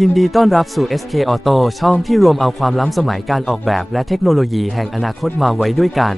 ยินดีต้อนรับสู่ SK Auto ช่องที่รวมเอาความล้ำสมัยการออกแบบและเทคโนโลยีแห่งอนาคตมาไว้ด้วยกัน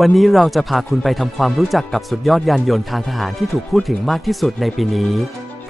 วันนี้เราจะพาคุณไปทำความรู้จักกับสุดยอดยานยนต์ทางทหารที่ถูกพูดถึงมากที่สุดในปีนี้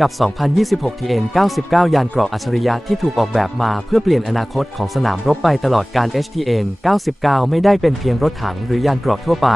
กับ 2026 TN 99 ยานเกราะอัจฉริยะที่ถูกออกแบบมาเพื่อเปลี่ยนอนาคตของสนามรบไปตลอดการ HTN 99 ไม่ได้เป็นเพียงรถถังหรือยานเกราะทั่วไป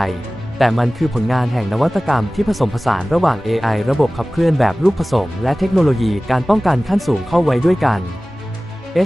แต่มันคือผลงานแห่งนวัตกรรมที่ผสมผสานระหว่าง AI ระบบขับเคลื่อนแบบลูกผสม และเทคโนโลยีการป้องกันขั้นสูงเข้าไว้ด้วยกัน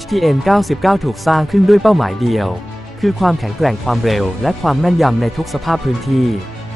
HTN 99 ถูกสร้างขึ้นด้วยเป้าหมายเดียว คือความแข็งแกร่งความเร็ว และความแม่นยำในทุกสภาพพื้นที่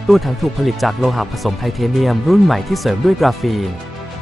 ตัวถังถูกผลิตจากโลหะผสมไทเทเนียมรุ่นใหม่ที่เสริมด้วยกราฟีน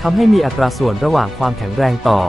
ทำให้มีอัตราส่วนระหว่างความแข็งแรงต่อ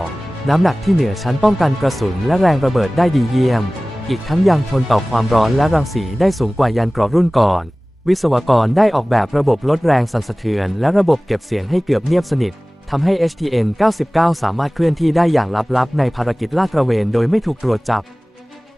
น้ำหนักที่เหนือชั้นป้องกันกระสุนและแรงระเบิดได้ดีเยี่ยม อีกทั้งยังทนต่อความร้อนและรังสีได้สูงกว่ายานเกราะรุ่นก่อน วิศวกรได้ออกแบบระบบลดแรงสั่นสะเทือน และระบบเก็บเสียงให้เกือบเงียบสนิททำให้ HTN 99 สามารถเคลื่อนที่ได้อย่างลับๆ ในภารกิจลาดตระเวนโดยไม่ถูกตรวจจับ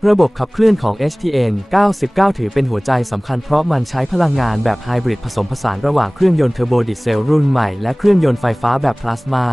ระบบขับเคลื่อนของ HTN 99 ถือเป็นหัวใจสำคัญเพราะมันใช้พลังงานแบบไฮบริดผสมผสานระหว่างเครื่องยนต์เทอร์โบดีเซลรุ่นใหม่และเครื่องยนต์ไฟฟ้าแบบพลาสมา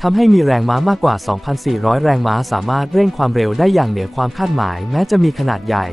ทำให้มีแรงม้ามากกว่า 2,400 แรงม้าสามารถเร่งความเร็วได้อย่างเหนือความคาดหมาย แม้จะมีขนาดใหญ่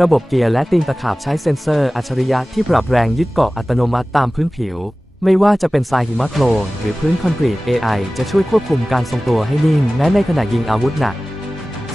ระบบเกียร์และตีนตะขาบใช้เซ็นเซอร์อัจฉริยะที่ปรับแรงยึดเกาะอัตโนมัติตามพื้นผิว ไม่ว่าจะเป็นทรายหิมะโคลนหรือพื้นคอนกรีต AI จะช่วยควบคุมการทรงตัวให้นิ่งแม้ในขณะยิงอาวุธหนัก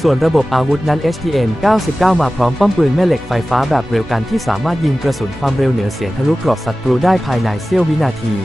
ส่วนระบบอาวุธนั้น HTN 99 มาพร้อมป้อมปืนแม่เหล็กไฟฟ้าแบบเร็วกันที่สามารถยิงกระสุนความเร็วเหนือเสียงทะลุกรอบศัตรูได้ภายในเสี้ยววินาที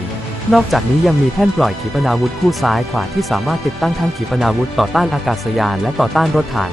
นอกจากนี้ยังมีแท่นปล่อยขีปนาวุธคู่ซ้ายขวาที่สามารถติดตั้งทั้งขีปนาวุธต่อต้านอากาศยานและต่อต้านรถถัง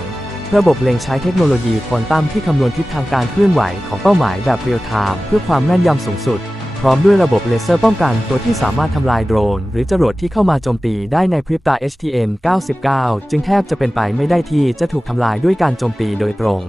ระบบเล็งใช้เทคโนโลยีควอนตัมที่คำนวณทิศทางการเคลื่อนไหวของเป้าหมายแบบเรียลไทม์เพื่อความแม่นยำสูงสุด พร้อมด้วยระบบเลเซอร์ป้องกันตัวที่สามารถทำลายโดรน หรือจรวดที่เข้ามาโจมตีได้ในพริบตา HTN 99 จึงแทบจะเป็นไปไม่ได้ที่จะถูกทำลายด้วยการโจมตีโดยตรง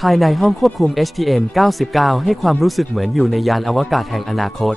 ภายในห้องควบคุม HTN 99 ให้ความรู้สึกเหมือนอยู่ในยานอวกาศแห่งอนาคต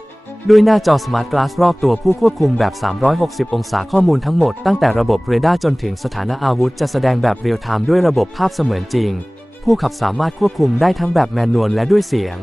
ด้วยหน้าจอสมาร์ทกลาสรอบตัวผู้ควบคุมแบบ 360 องศาข้อมูลทั้งหมดตั้งแต่ระบบเรดาร์จนถึงสถานะอาวุธจะแสดงแบบเรียลไทม์ด้วยระบบภาพเสมือนจริง ผู้ขับสามารถควบคุมได้ทั้งแบบแมนนวลและด้วยเสียง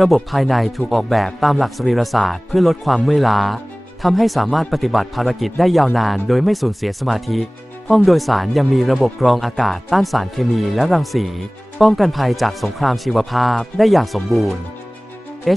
ระบบภายในถูกออกแบบตามหลักสรีรศาสตร์เพื่อลดความเมื่อยล้าทำให้สามารถปฏิบัติภารกิจได้ยาวนานโดยไม่สูญเสียสมาธิ ห้องโดยสารยังมีระบบกรองอากาศต้านสารเคมีและรังสี ป้องกันภัยจากสงครามชีวภาพได้อย่างสมบูรณ์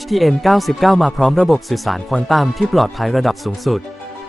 HTN 99 มาพร้อมระบบสื่อสารควอนตัมที่ปลอดภัยระดับสูงสุด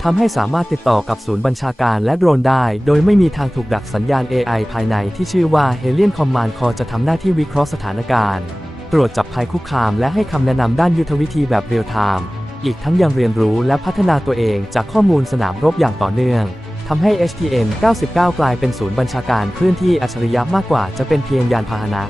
ทำให้สามารถติดต่อกับศูนย์บัญชาการและโดรนได้ โดยไม่มีทางถูกดักสัญญาณ AI ภายในที่ชื่อว่า Helion Command Core จะทำหน้าที่วิเคราะห์สถานการณ์ ตรวจจับภัยคุกคาม และให้คำแนะนำด้านยุทธวิธีแบบเรียลไทม์ อีกทั้งยังเรียนรู้และพัฒนาตัวเองจากข้อมูลสนามรบอย่างต่อเนื่องทำให้ HTN 99 กลายเป็นศูนย์บัญชาการเคลื่อนที่อัจฉริยะมากกว่าจะเป็นเพียงยานพาหนะ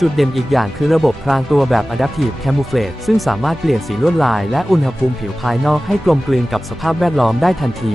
จุดเด่นอีกอย่างคือระบบพรางตัวแบบ Adaptive Camouflage ซึ่งสามารถเปลี่ยนสีลวดลายและอุณหภูมิผิวภายนอกให้กลมกลืนกับสภาพแวดล้อมได้ทันที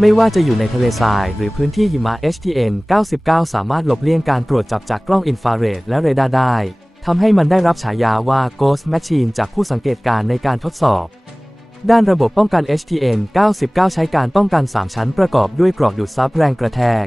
ไม่ว่าจะอยู่ในทะเลทรายหรือพื้นที่หิมะ HTN 99 สามารถหลบเลี่ยงการตรวจจับจากกล้องอินฟราเรดและเรดาร์ได้ทำให้มันได้รับฉายาว่า Ghost Machine จากผู้สังเกตการณ์ในการทดสอบ ด้านระบบป้องกัน HTN 99 ใช้การป้องกัน 3 ชั้นประกอบด้วยกรอกดูดซับแรงกระแทก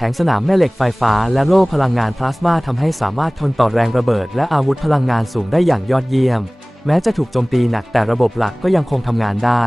ผงสนามแม่เหล็กไฟฟ้าและโล่พลังงานพลาสมาทำให้สามารถทนต่อแรงระเบิด และอาวุธพลังงานสูงได้อย่างยอดเยี่ยม แม้จะถูกโจมตีหนักแต่ระบบหลักก็ยังคงทำงานได้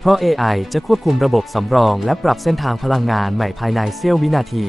เพราะ AI จะควบคุมระบบสำรอง และปรับเส้นทางพลังงานใหม่ภายในเสี้ยววินาที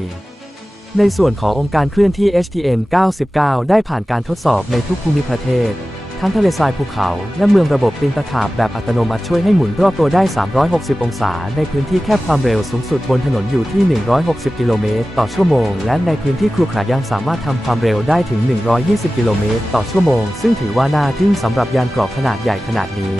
ในส่วนขององค์การเคลื่อนที่ HTN 99 ได้ผ่านการทดสอบในทุกภูมิประเทศ ทั้งทะเลทรายภูเขา และเมืองระบบตีนตะขาบแบบอัตโนมัติช่วยให้หมุนรอบตัวได้ 360 องศา ในพื้นที่แคบความเร็วสูงสุดบนถนนอยู่ที่ 160 กิโลเมตรต่อชั่วโมง และในพื้นที่ครุขระยังสามารถทำความเร็วได้ถึง 120 กิโลเมตรต่อชั่วโมง ซึ่งถือว่าน่าทึ่งสำหรับยานเกราะขนาดใหญ่ขนาดนี้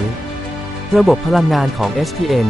ระบบพลังงานของ HTN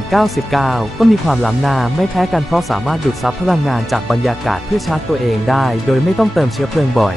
99 ก็มีความล้ำหน้าไม่แพ้กันเพราะสามารถดูดซับพลังงานจากบรรยากาศเพื่อชาร์จตัวเองได้ โดยไม่ต้องเติมเชื้อเพลิงบ่อย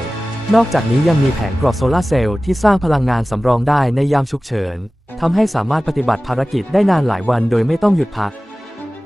นอกจากนี้ยังมีแผงกรอบโซลาร์เซลล์ที่สร้างพลังงานสำรองได้ในยามฉุกเฉินทำให้สามารถปฏิบัติภารกิจได้นานหลายวันโดยไม่ต้องหยุดพัก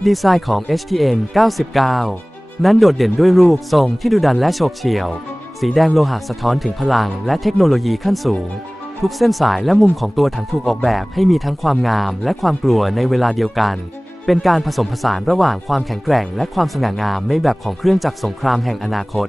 ดีไซน์ของ HTN 99 นั้นโดดเด่นด้วยรูปทรงที่ดุดันและโฉบเฉี่ยว สีแดงโลหะสะท้อนถึงพลังและเทคโนโลยีขั้นสูง ทุกเส้นสายและมุมของตัวถังถูกออกแบบให้มีทั้งความงามและความกลัวในเวลาเดียวกัน เป็นการผสมผสานระหว่างความแข็งแกร่งและความสง่างามในแบบของเครื่องจักรสงครามแห่งอนาคต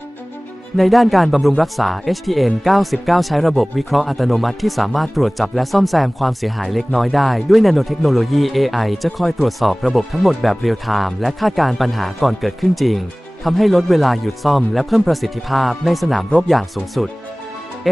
ในด้านการบำรุงรักษา HTN 99 ใช้ระบบวิเคราะห์อัตโนมัติที่สามารถตรวจจับและซ่อมแซมความเสียหายเล็กน้อยได้ ด้วยนาโนเทคโนโลยี AI จะคอยตรวจสอบระบบทั้งหมดแบบเรียลไทม์และคาดการปัญหาก่อนเกิดขึ้นจริงทำให้ลดเวลาหยุดซ่อมและเพิ่มประสิทธิภาพในสนามรบอย่างสูงสุด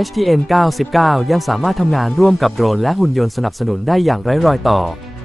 HTN 99 ยังสามารถทำงานร่วมกับโดรนและหุ่นยนต์สนับสนุนได้อย่างไร้รอยต่อ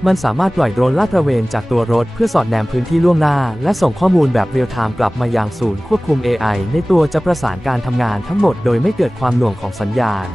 มันสามารถปล่อยโดรนลาดตระเวนจากตัวรถเพื่อสอดแนมพื้นที่ล่วงหน้า และส่งข้อมูลแบบเรียลไทม์กลับมายังศูนย์ควบคุม AI ในตัวจะประสานการทำงานทั้งหมดโดยไม่เกิดความหน่วงของสัญญาณ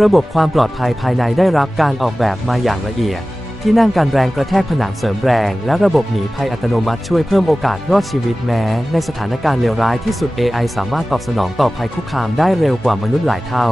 ระบบความปลอดภัยภายในได้รับการออกแบบมาอย่างละเอียด ที่นั่งกันแรงกระแทกผนังเสริมแรง และระบบหนีภัยอัตโนมัติช่วยเพิ่มโอกาสรอดชีวิตแม้ ในสถานการณ์เลวร้ายที่สุด AI สามารถตอบสนองต่อภัยคุกคามได้เร็วกว่ามนุษย์หลายเท่า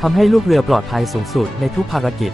ทำให้ลูกเรือปลอดภัยสูงสุดในทุกภารกิจ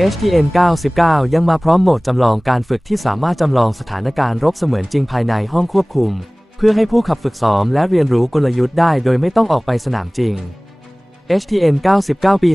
HTN 99 ยังมาพร้อมโหมดจำลองการฝึกที่สามารถจำลองสถานการณ์รบเสมือนจริงภายในห้องควบคุม เพื่อให้ผู้ขับฝึกซ้อมและเรียนรู้กลยุทธ์ได้โดยไม่ต้องออกไปสนามจริง HTN 99 ปี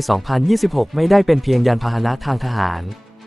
2026 ไม่ได้เป็นเพียงยานพาหนะทางทหาร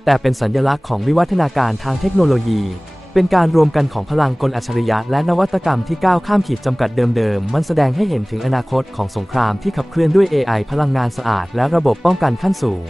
แต่เป็นสัญลักษณ์ของวิวัฒนาการทางเทคโนโลยี เป็นการรวมกันของพลังกลอัจฉริยะและนวัตกรรมที่ก้าวข้ามขีดจำกัดเดิมๆ มันแสดงให้เห็นถึงอนาคตของสงครามที่ขับเคลื่อนด้วย AI พลังงานสะอาดและระบบป้องกันขั้นสูง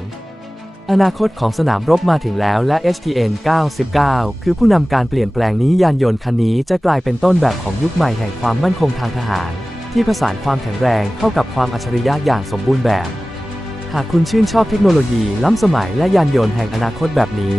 อนาคตของสนามรบมาถึงแล้วและ HTN 99 คือผู้นำการเปลี่ยนแปลงนี้ยานยนต์คันนี้จะกลายเป็นต้นแบบของยุคใหม่แห่งความมั่นคงทางทหาร ที่ผสานความแข็งแรงเข้ากับความอัจฉริยะอย่างสมบูรณ์แบบ หากคุณชื่นชอบเทคโนโลยีล้ำสมัยและยานยนต์แห่งอนาคตแบบนี้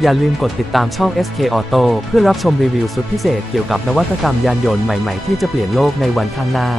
อย่าลืมกดติดตามช่อง SK Auto เพื่อรับชมรีวิวสุดพิเศษเกี่ยวกับนวัตกรรมยานยนต์ใหม่ๆที่จะเปลี่ยนโลกในวันข้างหน้า